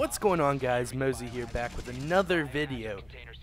What's going on guys, Mosey here back with another video.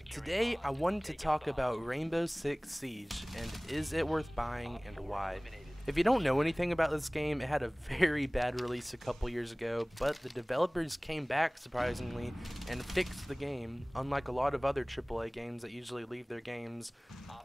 Today I wanted to talk about Rainbow Six Siege and is it worth buying and why. If you don't know anything about this game, it had a very bad release a couple years ago, but the developers came back surprisingly and fixed the game, unlike a lot of other AAA games that usually leave their games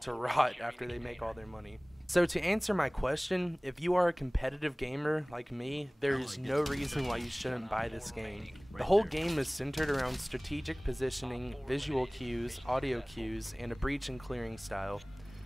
to rot after they make all their money. So to answer my question, if you are a competitive gamer like me, there is no reason why you shouldn't buy this game. The whole game is centered around strategic positioning, visual cues, audio cues, and a breach and clearing style.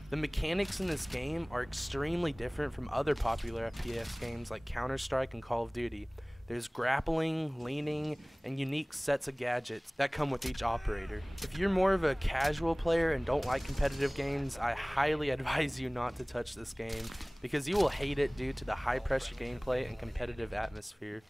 The mechanics in this game are extremely different from other popular FPS games like Counter-Strike and Call of Duty. There's grappling, leaning, and unique sets of gadgets that come with each operator. If you're more of a casual player and don't like competitive games, I highly advise you not to touch this game because you will hate it due to the high pressure gameplay and competitive atmosphere.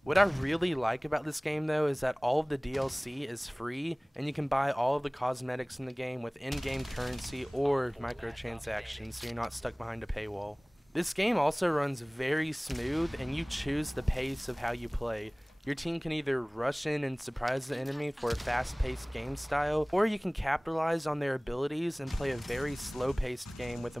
What I really like about this game though is that all of the DLC is free and you can buy all of the cosmetics in the game with in-game currency or microtransactions so you're not stuck behind a paywall. This game also runs very smooth and you choose the pace of how you play. Your team can either rush in and surprise the enemy for a fast-paced game style, or you can capitalize on their abilities and play a very slow-paced game with a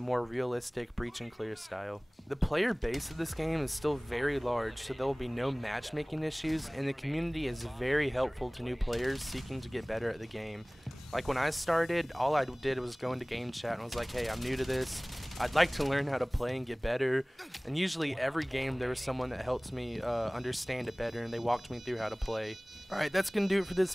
more realistic breach and clear style. The player base of this game is still very large, so there will be no matchmaking issues, and the community is very helpful to new players seeking to get better at the game. Like when I started, all I did was go into game chat and was like, hey, I'm new to this. I'd like to learn how to play and get better. And usually every game there was someone that helps me uh, understand it better and they walked me through how to play. Alright, that's going to do it for this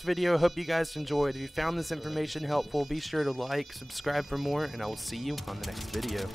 video. Hope you guys enjoyed. If you found this information helpful, be sure to like, subscribe for more, and I will see you on the next video.